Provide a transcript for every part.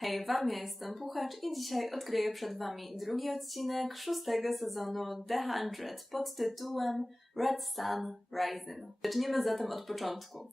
Hej wam, ja jestem Puchacz i dzisiaj odkryję przed wami drugi odcinek szóstego sezonu The Hundred pod tytułem Red Sun Rising. Zacznijmy zatem od początku.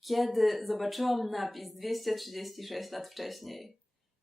Kiedy zobaczyłam napis 236 lat wcześniej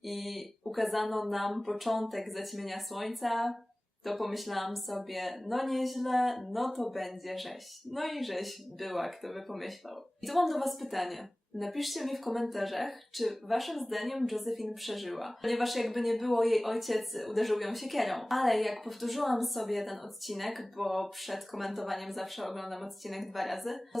i ukazano nam początek zaćmienia słońca, to pomyślałam sobie, no nieźle, no to będzie rzeź. No i rzeź była, kto by pomyślał. I tu mam do was pytanie. Napiszcie mi w komentarzach, czy waszym zdaniem Josephine przeżyła. Ponieważ jakby nie było, jej ojciec uderzył ją siekierą. Ale jak powtórzyłam sobie ten odcinek, bo przed komentowaniem zawsze oglądam odcinek dwa razy, to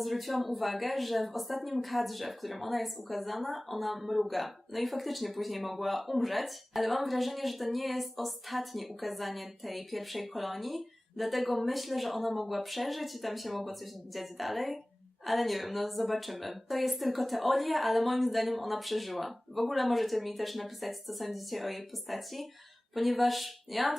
zwróciłam uwagę, że w ostatnim kadrze, w którym ona jest ukazana, ona mruga. No i faktycznie później mogła umrzeć, ale mam wrażenie, że to nie jest ostatnie ukazanie tej pierwszej kolonii, dlatego myślę, że ona mogła przeżyć i tam się mogło coś dziać dalej. Ale nie wiem, no zobaczymy. To jest tylko teoria, ale moim zdaniem ona przeżyła. W ogóle możecie mi też napisać, co sądzicie o jej postaci, ponieważ ja mam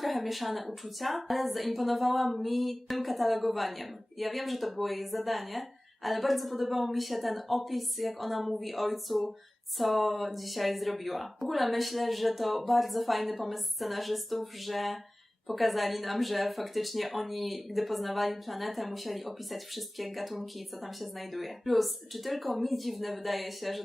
trochę mieszane uczucia, ale zaimponowała mi tym katalogowaniem. Ja wiem, że to było jej zadanie, ale bardzo podobał mi się ten opis, jak ona mówi ojcu, co dzisiaj zrobiła. W ogóle myślę, że to bardzo fajny pomysł scenarzystów, że pokazali nam, że faktycznie oni, gdy poznawali planetę, musieli opisać wszystkie gatunki, co tam się znajduje. Plus, czy tylko mi dziwne wydaje się, że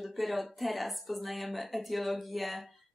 dopiero teraz poznajemy etiologię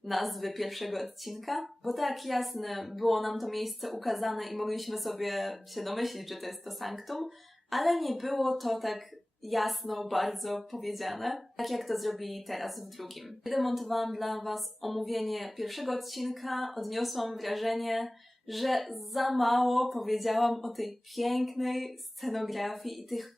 nazwy pierwszego odcinka? Bo tak, jasne, było nam to miejsce ukazane i mogliśmy sobie się domyślić, że to jest to sanktum, ale nie było to tak jasno, bardzo powiedziane, tak jak to zrobili teraz w drugim. Kiedy montowałam dla Was omówienie pierwszego odcinka, odniosłam wrażenie, że za mało powiedziałam o tej pięknej scenografii i tych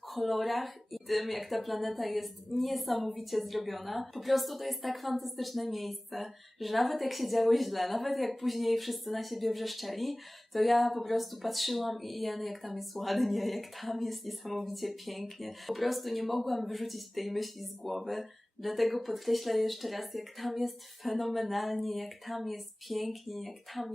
kolorach i tym, jak ta planeta jest niesamowicie zrobiona. Po prostu to jest tak fantastyczne miejsce, że nawet jak się działo źle, nawet jak później wszyscy na siebie wrzeszczeli, to ja po prostu patrzyłam i Jen, jak tam jest ładnie, jak tam jest niesamowicie pięknie. Po prostu nie mogłam wyrzucić tej myśli z głowy. Dlatego podkreślę jeszcze raz, jak tam jest fenomenalnie, jak tam jest pięknie, jak tam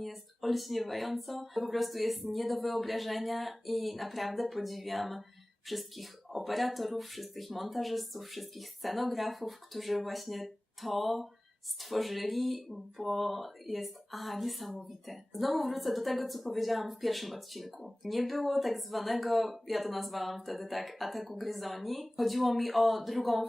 jest olśniewająco. Po prostu jest nie do wyobrażenia i naprawdę podziwiam wszystkich operatorów, wszystkich montażystów, wszystkich scenografów, którzy właśnie to stworzyli, bo jest, a, niesamowite. Znowu wrócę do tego, co powiedziałam w pierwszym odcinku. Nie było tak zwanego, ja to nazwałam wtedy tak, ataku gryzoni. Chodziło mi o drugą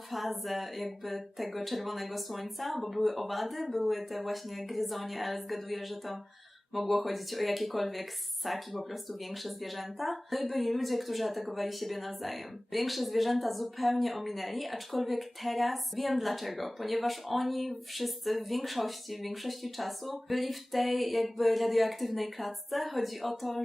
fazę jakby tego czerwonego słońca, bo były owady, były te właśnie gryzonie, ale zgaduję, że to mogło chodzić o jakiekolwiek ssaki, po prostu większe zwierzęta. No i byli ludzie, którzy atakowali siebie nawzajem. Większe zwierzęta zupełnie ominęli, aczkolwiek teraz wiem dlaczego, ponieważ oni wszyscy w większości, w większości czasu byli w tej jakby radioaktywnej klatce. Chodzi o to,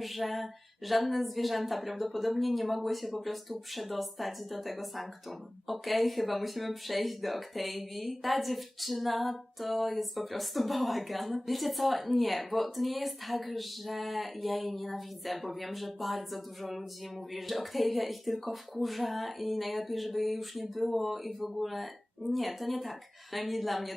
że żadne zwierzęta prawdopodobnie nie mogły się po prostu przedostać do tego sanktum. Okej, okay, chyba musimy przejść do Octavii. Ta dziewczyna to jest po prostu bałagan. Wiecie co? Nie, bo to nie jest tak, że ja jej nienawidzę, bo wiem, że bardzo dużo ludzi mówi, że Octavia ich tylko wkurza i najlepiej, żeby jej już nie było i w ogóle nie, to nie tak. Przynajmniej dla mnie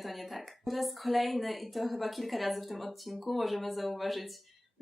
to nie tak. Po raz kolejny, i to chyba kilka razy w tym odcinku, możemy zauważyć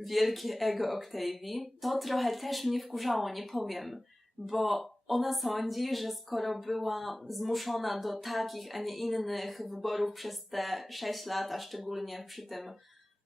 wielkie ego Octavii. To trochę też mnie wkurzało, nie powiem, bo ona sądzi, że skoro była zmuszona do takich, a nie innych wyborów przez te 6 lat, a szczególnie przy tym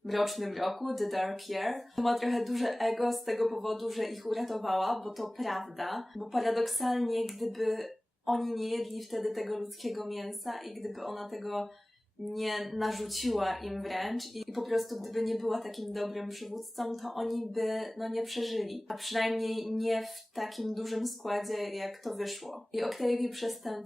mrocznym roku, The Dark Year, to ma trochę duże ego z tego powodu, że ich uratowała, bo to prawda, bo paradoksalnie, gdyby oni nie jedli wtedy tego ludzkiego mięsa i gdyby ona tego nie narzuciła im wręcz i po prostu gdyby nie była takim dobrym przywódcą, to oni by no nie przeżyli, a przynajmniej nie w takim dużym składzie, jak to wyszło. I Octavii przez tę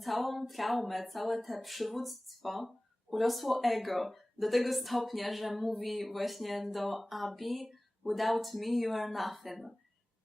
całą traumę, całe te przywództwo urosło ego do tego stopnia, że mówi właśnie do Abby Without me you are nothing.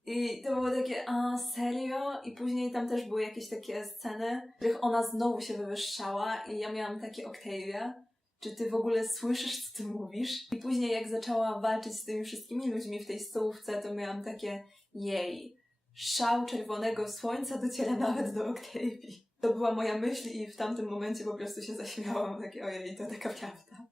I to było takie, a serio? I później tam też były jakieś takie sceny, w których ona znowu się wywyższała i ja miałam takie Octavia, czy ty w ogóle słyszysz, co ty mówisz? I później jak zaczęła walczyć z tymi wszystkimi ludźmi w tej stołówce, to miałam takie, jej, szał czerwonego słońca dociera nawet do Octavii. To była moja myśl i w tamtym momencie po prostu się zaśmiałam, takie ojej, to taka prawda.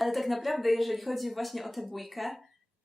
Ale tak naprawdę, jeżeli chodzi właśnie o tę bójkę,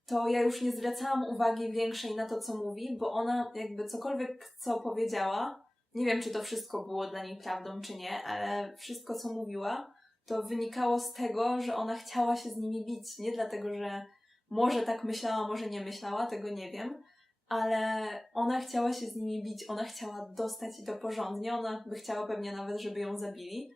to ja już nie zwracałam uwagi większej na to, co mówi, bo ona jakby cokolwiek, co powiedziała, nie wiem, czy to wszystko było dla niej prawdą, czy nie, ale wszystko, co mówiła, to wynikało z tego, że ona chciała się z nimi bić. Nie dlatego, że może tak myślała, może nie myślała, tego nie wiem, ale ona chciała się z nimi bić, ona chciała dostać i to porządnie, ona by chciała pewnie nawet, żeby ją zabili,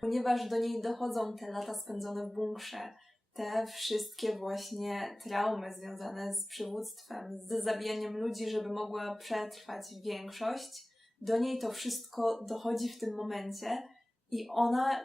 ponieważ do niej dochodzą te lata spędzone w bunkrze, te wszystkie właśnie traumy związane z przywództwem, z zabijaniem ludzi, żeby mogła przetrwać większość. Do niej to wszystko dochodzi w tym momencie i ona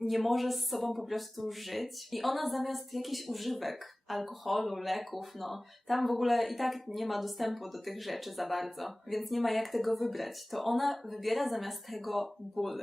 nie może z sobą po prostu żyć. I ona zamiast jakichś używek, alkoholu, leków, no tam w ogóle i tak nie ma dostępu do tych rzeczy za bardzo, więc nie ma jak tego wybrać. To ona wybiera zamiast tego ból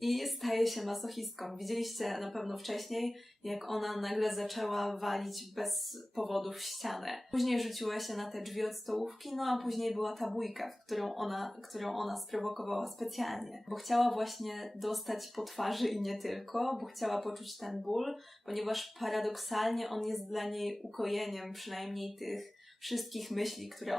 i staje się masochistką. Widzieliście na pewno wcześniej, jak ona nagle zaczęła walić bez powodu w ścianę. Później rzuciła się na te drzwi od stołówki, no a później była ta bójka, którą ona, którą ona sprowokowała specjalnie, bo chciała właśnie dostać po twarzy i nie tylko, bo chciała poczuć ten ból, ponieważ paradoksalnie on jest dla niej ukojeniem przynajmniej tych wszystkich myśli, które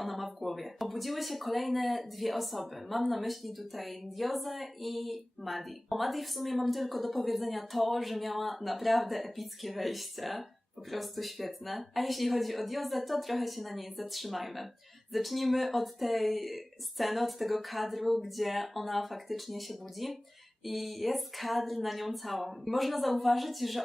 ona ma w głowie. Obudziły się kolejne dwie osoby. Mam na myśli tutaj Diozę i Madi. O Madi w sumie mam tylko do powiedzenia to, że miała naprawdę epickie wejście. Po prostu świetne. A jeśli chodzi o Diozę, to trochę się na niej zatrzymajmy. Zacznijmy od tej sceny, od tego kadru, gdzie ona faktycznie się budzi i jest kadr na nią całą. Można zauważyć, że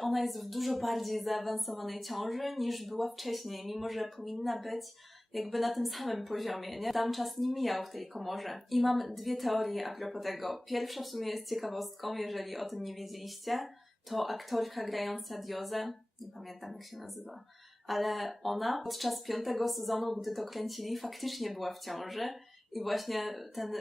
ona jest w dużo bardziej zaawansowanej ciąży niż była wcześniej, mimo że powinna być jakby na tym samym poziomie, nie? Tam czas nie mijał w tej komorze. I mam dwie teorie a propos tego. Pierwsza w sumie jest ciekawostką, jeżeli o tym nie wiedzieliście, to aktorka grająca Diozę, nie pamiętam jak się nazywa, ale ona podczas piątego sezonu, gdy to kręcili, faktycznie była w ciąży i właśnie ten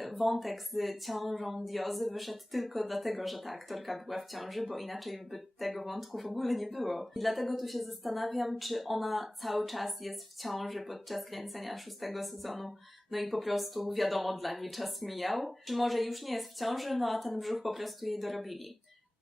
wątek z ciążą Diozy wyszedł tylko dlatego, że ta aktorka była w ciąży, bo inaczej by tego wątku w ogóle nie było. I dlatego tu się zastanawiam, czy ona cały czas jest w ciąży podczas kręcenia szóstego sezonu, no i po prostu wiadomo, dla niej czas mijał. Czy może już nie jest w ciąży, no a ten brzuch po prostu jej dorobili.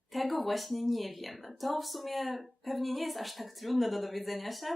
Tego właśnie nie wiem. To w sumie pewnie nie jest aż tak trudne do dowiedzenia się,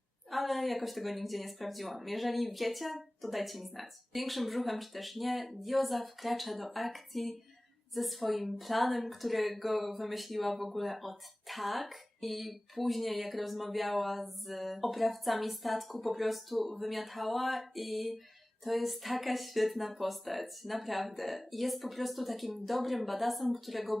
ale jakoś tego nigdzie nie sprawdziłam. Jeżeli wiecie, to dajcie mi znać. Większym brzuchem czy też nie, Dioza wkracza do akcji ze swoim planem, którego wymyśliła w ogóle od tak i później jak rozmawiała z oprawcami statku po prostu wymiatała i to jest taka świetna postać, naprawdę. Jest po prostu takim dobrym badasem, którego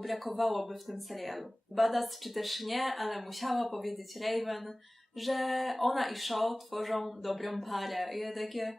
brakowałoby w tym serialu. Badas czy też nie, ale musiała powiedzieć Raven, że ona i Shaw tworzą dobrą parę. I ja takie,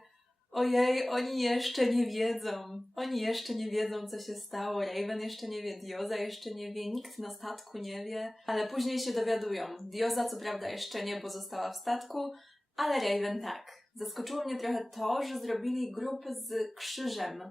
ojej, oni jeszcze nie wiedzą. Oni jeszcze nie wiedzą, co się stało. Raven jeszcze nie wie, Dioza jeszcze nie wie, nikt na statku nie wie. Ale później się dowiadują. Dioza co prawda jeszcze nie, bo została w statku, ale Raven tak. Zaskoczyło mnie trochę to, że zrobili grupy z krzyżem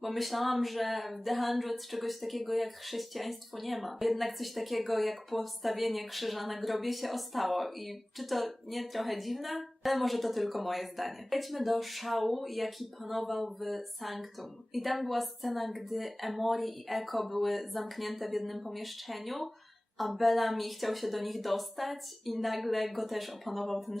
bo myślałam, że w The Hundred czegoś takiego jak chrześcijaństwo nie ma. Jednak coś takiego jak postawienie krzyża na grobie się ostało i czy to nie trochę dziwne? Ale może to tylko moje zdanie. Przejdźmy do szału, jaki panował w Sanctum. I tam była scena, gdy Emory i Eko były zamknięte w jednym pomieszczeniu, a Bellamy chciał się do nich dostać i nagle go też opanował ten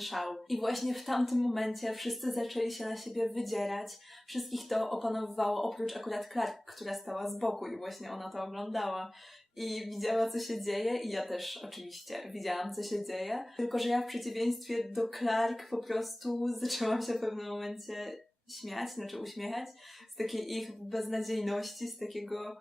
szał. I właśnie w tamtym momencie wszyscy zaczęli się na siebie wydzierać. Wszystkich to opanowywało, oprócz akurat Clark, która stała z boku i właśnie ona to oglądała. I widziała, co się dzieje, i ja też oczywiście widziałam, co się dzieje. Tylko, że ja w przeciwieństwie do Clark po prostu zaczęłam się w pewnym momencie śmiać, znaczy uśmiechać z takiej ich beznadziejności, z takiego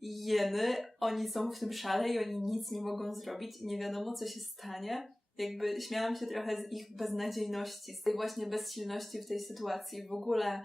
jeny, oni są w tym szale i oni nic nie mogą zrobić i nie wiadomo, co się stanie. Jakby śmiałam się trochę z ich beznadziejności, z tej właśnie bezsilności w tej sytuacji. W ogóle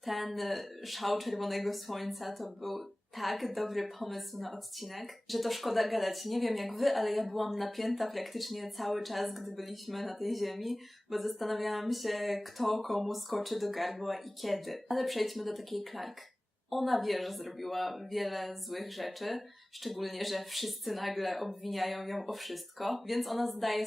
ten szał czerwonego słońca to był tak dobry pomysł na odcinek, że to szkoda gadać. Nie wiem jak wy, ale ja byłam napięta praktycznie cały czas, gdy byliśmy na tej ziemi, bo zastanawiałam się, kto komu skoczy do gardła i kiedy. Ale przejdźmy do takiej Clark. Ona wie, że zrobiła wiele złych rzeczy, szczególnie, że wszyscy nagle obwiniają ją o wszystko, więc ona zdaje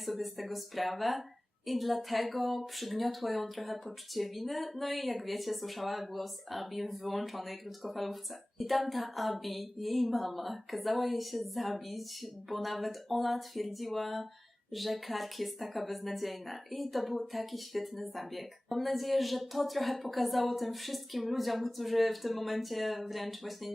sobie z tego sprawę i dlatego przygniotło ją trochę poczucie winy, no i jak wiecie, słyszała głos Abi w wyłączonej krótkofalówce. I tamta Abi, jej mama, kazała jej się zabić, bo nawet ona twierdziła, że Clark jest taka beznadziejna. I to był taki świetny zabieg. Mam nadzieję, że to trochę pokazało tym wszystkim ludziom, którzy w tym momencie wręcz właśnie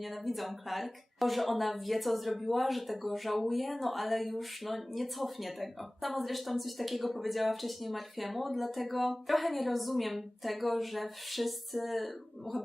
nienawidzą Clark. To, że ona wie, co zrobiła, że tego żałuje, no ale już no, nie cofnie tego. Sama zresztą coś takiego powiedziała wcześniej Marfiemu, dlatego trochę nie rozumiem tego, że wszyscy,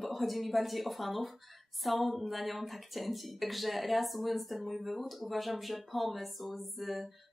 chodzi mi bardziej o fanów, są na nią tak cięci. Także reasumując ten mój wywód, uważam, że pomysł z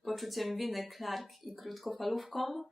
poczuciem winy Clark i krótkofalówką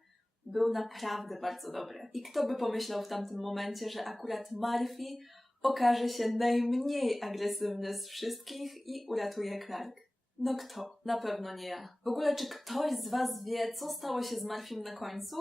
był naprawdę bardzo dobry. I kto by pomyślał w tamtym momencie, że akurat Murphy okaże się najmniej agresywny z wszystkich i uratuje Clark? No kto? Na pewno nie ja. W ogóle, czy ktoś z Was wie, co stało się z Murphym na końcu?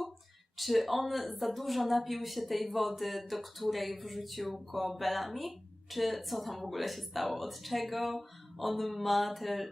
Czy on za dużo napił się tej wody, do której wrzucił go Bellamy? Czy co tam w ogóle się stało? Od czego on ma te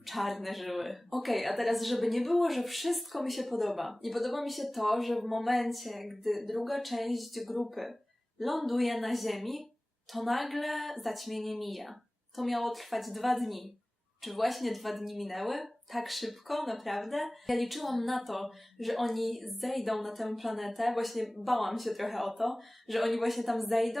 czarne żyły. Okej, a teraz, żeby nie było, że wszystko mi się podoba. Nie podoba mi się to, że w momencie, gdy druga część grupy ląduje na Ziemi, to nagle zaćmienie mija. To miało trwać dwa dni. Czy właśnie dwa dni minęły? Tak szybko, naprawdę? Ja liczyłam na to, że oni zejdą na tę planetę, właśnie bałam się trochę o to, że oni właśnie tam zejdą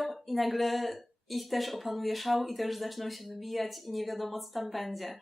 i nagle ich też opanuje szał i też zaczną się wybijać i nie wiadomo co tam będzie.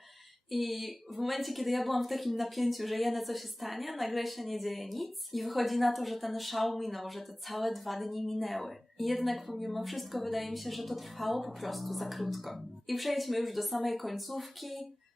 I w momencie, kiedy ja byłam w takim napięciu, że jene co się stanie, nagle się nie dzieje nic i wychodzi na to, że ten szał minął, że te całe dwa dni minęły. I jednak pomimo wszystko wydaje mi się, że to trwało po prostu za krótko. I przejdźmy już do samej końcówki.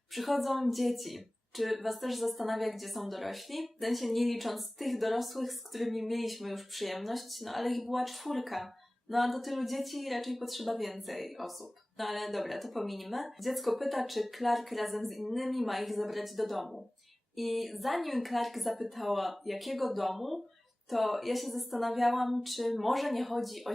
Przychodzą dzieci. Czy Was też zastanawia, gdzie są dorośli? W sensie nie licząc tych dorosłych, z którymi mieliśmy już przyjemność, no ale ich była czwórka. No a do tylu dzieci raczej potrzeba więcej osób. No ale dobra, to pominimy. Dziecko pyta, czy Clark razem z innymi ma ich zabrać do domu. I zanim Clark zapytała, jakiego domu, to ja się zastanawiałam, czy może nie chodzi o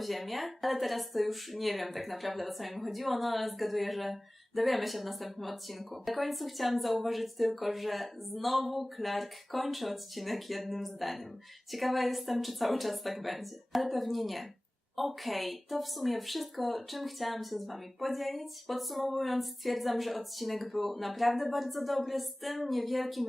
Ziemię, ale teraz to już nie wiem tak naprawdę o co im chodziło, no ale zgaduję, że dowiemy się w następnym odcinku. Na końcu chciałam zauważyć tylko, że znowu Clark kończy odcinek jednym zdaniem. Ciekawa jestem, czy cały czas tak będzie. Ale pewnie nie. Okej, to w sumie wszystko, czym chciałam się z Wami podzielić. Podsumowując, stwierdzam, że odcinek był naprawdę bardzo dobry, z tym niewielkim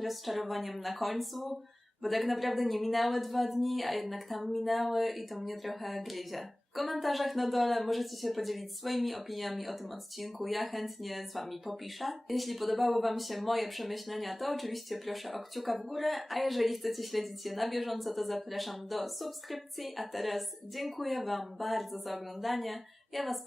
rozczarowaniem na końcu, bo tak naprawdę nie minęły dwa dni, a jednak tam minęły i to mnie trochę gryzie. W komentarzach na dole możecie się podzielić swoimi opiniami o tym odcinku, ja chętnie z Wami popiszę. Jeśli podobały Wam się moje przemyślenia, to oczywiście proszę o kciuka w górę, a jeżeli chcecie śledzić je na bieżąco, to zapraszam do subskrypcji, a teraz dziękuję Wam bardzo za oglądanie, ja Was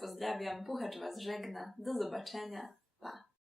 pozdrawiam, Puchacz Was żegna, do zobaczenia.